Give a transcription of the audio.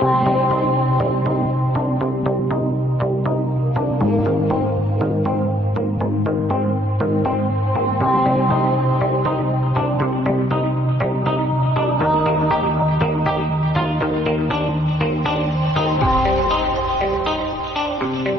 fire.